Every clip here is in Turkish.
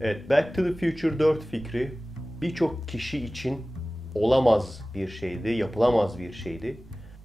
Evet, Back to the Future 4 fikri birçok kişi için olamaz bir şeydi, yapılamaz bir şeydi.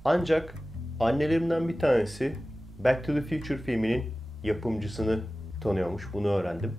Ancak annelerimden bir tanesi Back to the Future filminin yapımcısını tanıyormuş, bunu öğrendim.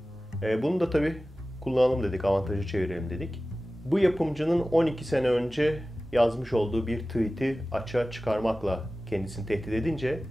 E, bunu da tabii kullanalım dedik, avantajı çevirelim dedik. Bu yapımcının 12 sene önce yazmış olduğu bir tweet'i açığa çıkarmakla kendisini tehdit edince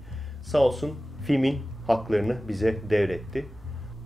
sağ olsun filmin haklarını bize devretti.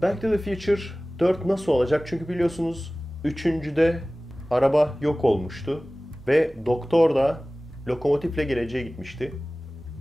Back to the Future 4 nasıl olacak? Çünkü biliyorsunuz 3.de araba yok olmuştu ve doktor da lokomotifle geleceğe gitmişti.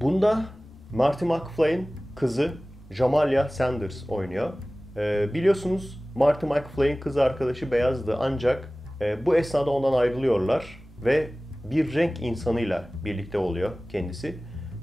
Bunda Marty McFly'in kızı Jamalia Sanders oynuyor. Ee, biliyorsunuz Marty McFly'in kız arkadaşı beyazdı ancak e, bu esnada ondan ayrılıyorlar ve bir renk insanıyla birlikte oluyor kendisi.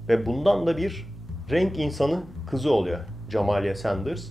Ve bundan da bir renk insanı kızı oluyor Jamalia Sanders.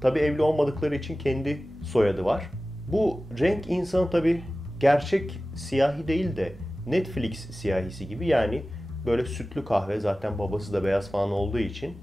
Tabi evli olmadıkları için kendi soyadı var. Bu renk insanı tabi gerçek siyahi değil de Netflix siyahisi gibi yani böyle sütlü kahve zaten babası da beyaz falan olduğu için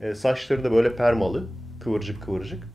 e, saçları da böyle permalı kıvırcık kıvırcık.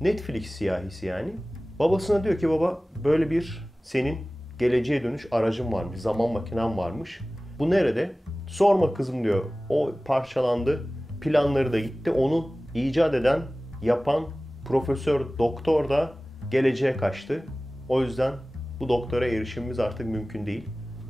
Netflix siyahisi yani. Babasına diyor ki baba böyle bir senin geleceğe dönüş aracın varmış, zaman makinen varmış. Bu nerede? Sorma kızım diyor. O parçalandı, planları da gitti. Onu icat eden, yapan profesör, doktor da geleceğe kaçtı. O yüzden bu doktora erişimimiz artık mümkün değil.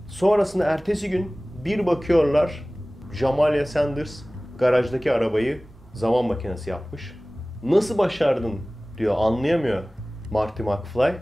Sonrasında ertesi gün bir bakıyorlar Jamalia Sanders garajdaki arabayı zaman makinesi yapmış. Nasıl başardın diyor anlayamıyor Marty McFly.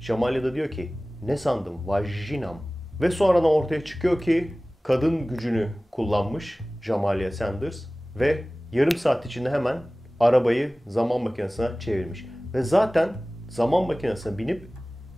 Jamalia da diyor ki ne sandım vajinam. Ve sonradan ortaya çıkıyor ki kadın gücünü kullanmış Jamalia Sanders ve yarım saat içinde hemen arabayı zaman makinesine çevirmiş. Ve zaten zaman makinesine binip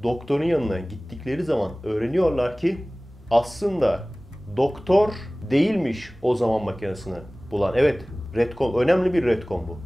doktorun yanına gittikleri zaman öğreniyorlar ki aslında doktor değilmiş o zaman makinesini bulan. Evet, retcon önemli bir retcon bu.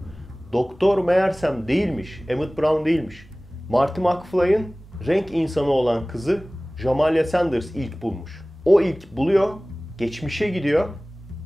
Doktor meğersem değilmiş, Emmett Brown değilmiş. Marty McFly'ın renk insanı olan kızı Jamalia Sanders ilk bulmuş. O ilk buluyor, geçmişe gidiyor.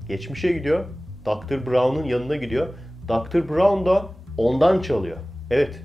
Geçmişe gidiyor. Dr. Brown'un yanına gidiyor. Dr. Brown da ondan çalıyor. Evet,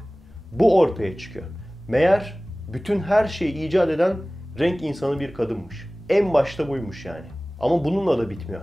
bu ortaya çıkıyor. Meğer bütün her şeyi icat eden renk insanı bir kadınmış. En başta buymuş yani. Ama bununla da bitmiyor.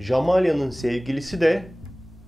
Jamalia'nın sevgilisi de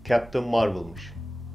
Captain Marvel'mış.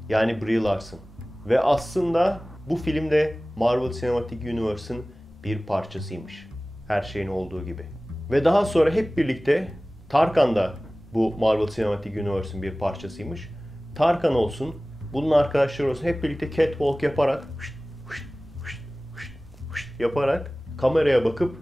Yani Brie Larson. Ve aslında bu filmde Marvel Cinematic Universe'ın bir parçasıymış. Her şeyin olduğu gibi. Ve daha sonra hep birlikte Tarkan da bu Marvel Cinematic Universe'ın bir parçasıymış. Tarkan olsun, bunun arkadaşları olsun hep birlikte catwalk yaparak hışt, hışt, hışt, hışt, hışt yaparak kameraya bakıp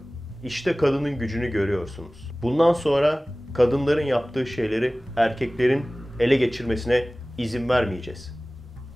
işte kadının gücünü görüyorsunuz. Bundan sonra kadınların yaptığı şeyleri erkeklerin ele geçirmesine izin vermeyeceğiz.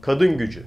Kadın gücü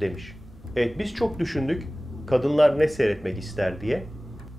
demiş. Evet biz çok düşündük kadınlar ne seyretmek ister diye.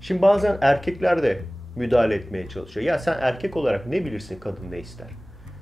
Şimdi bazen erkekler de müdahale etmeye çalışıyor. Ya sen erkek olarak ne bilirsin kadın ne ister?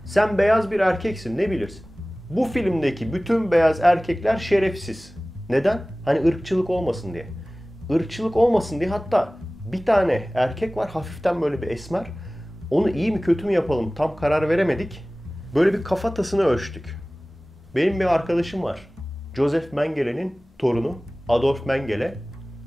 Sen beyaz bir erkeksin ne bilirsin? Bu filmdeki bütün beyaz erkekler şerefsiz. Neden? Hani ırkçılık olmasın diye. Irkçılık olmasın diye hatta bir tane erkek var hafiften böyle bir esmer. Onu iyi mi kötü mü yapalım tam karar veremedik. Böyle bir kafatasını ölçtük. Benim bir arkadaşım var. Joseph Mengele'nin torunu Adolf Mengele.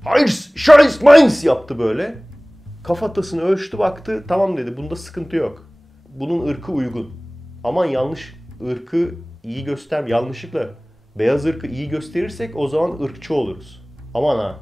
Heinz, Scheiß, Mainz yaptı böyle. Kafatasını ölçtü baktı. Tamam dedi bunda sıkıntı yok. Bunun ırkı uygun. Aman yanlış ırkı iyi göster. Yanlışlıkla beyaz ırkı iyi gösterirsek o zaman ırkçı oluruz. Aman ha.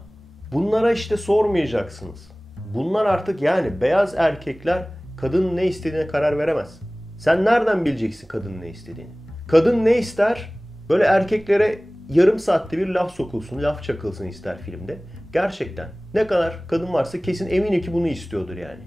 Bunlara işte sormayacaksınız. Bunlar artık yani beyaz erkekler kadın ne istediğine karar veremez. Sen nereden bileceksin kadın ne istediğini? Kadın ne ister? Böyle erkeklere yarım saatte bir laf sokulsun, laf çakılsın ister filmde. Gerçekten. Ne kadar kadın varsa kesin eminim ki bunu istiyordur yani.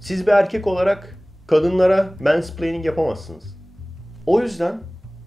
Siz bir erkek olarak kadınlara mansplaining yapamazsınız. O yüzden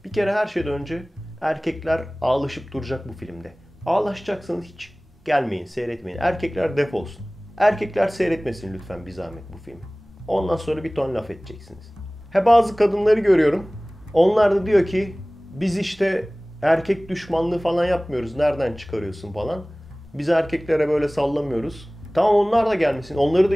bir kere her şeyden önce erkekler ağlaşıp duracak bu filmde. Ağlaşacaksanız hiç gelmeyin, seyretmeyin. Erkekler defolsun. Erkekler seyretmesin lütfen bir zahmet bu filmi. Ondan sonra bir ton laf edeceksiniz. He bazı kadınları görüyorum. Onlar da diyor ki biz işte erkek düşmanlığı falan yapmıyoruz. Nereden çıkarıyorsun falan. Biz erkeklere böyle sallamıyoruz. Tamam onlar da gelmesin. Onları da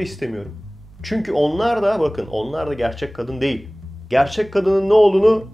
istemiyorum. Çünkü onlar da bakın onlar da gerçek kadın değil. Gerçek kadının ne olduğunu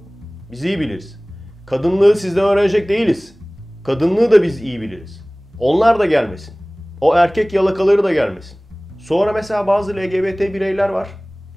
biz iyi biliriz. Kadınlığı sizden öğrenecek değiliz. Kadınlığı da biz iyi biliriz. Onlar da gelmesin. O erkek yalakaları da gelmesin. Sonra mesela bazı LGBT bireyler var.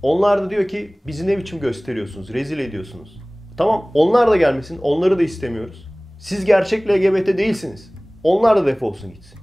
Onlar da diyor ki bizi ne biçim gösteriyorsunuz, rezil ediyorsunuz. Tamam onlar da gelmesin, onları da istemiyoruz. Siz gerçek LGBT değilsiniz. Onlar da defolsun gitsin.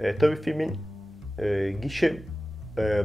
E, tabii filmin e, gişe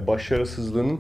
başarısızlığının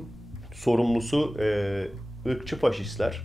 sorumlusu e, ırkçı faşistler.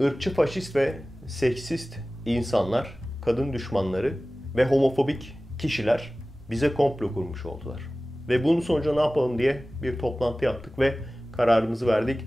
Irkçı faşist ve seksist insanlar, kadın düşmanları ve homofobik kişiler bize komplo kurmuş oldular. Ve bunun sonucu ne yapalım diye bir toplantı yaptık ve kararımızı verdik.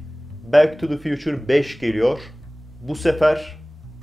Back to the Future 5 geliyor. Bu sefer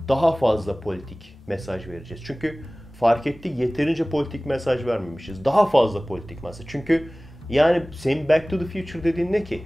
daha fazla politik mesaj vereceğiz. Çünkü fark ettik yeterince politik mesaj vermemişiz. Daha fazla politik mesaj. Çünkü yani senin Back to the Future dediğin ne ki?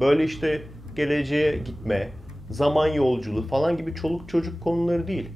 Böyle işte geleceğe gitme, zaman yolculuğu falan gibi çoluk çocuk konuları değil.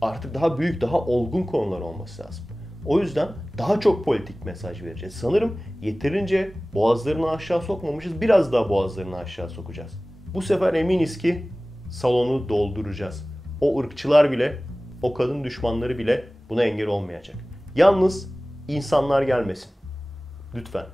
Artık daha büyük, daha olgun konular olması lazım. O yüzden daha çok politik mesaj vereceğiz. Sanırım yeterince boğazlarını aşağı sokmamışız. Biraz daha boğazlarını aşağı sokacağız. Bu sefer eminiz ki salonu dolduracağız. O ırkçılar bile, o kadın düşmanları bile buna engel olmayacak. Yalnız insanlar gelmesin. Lütfen.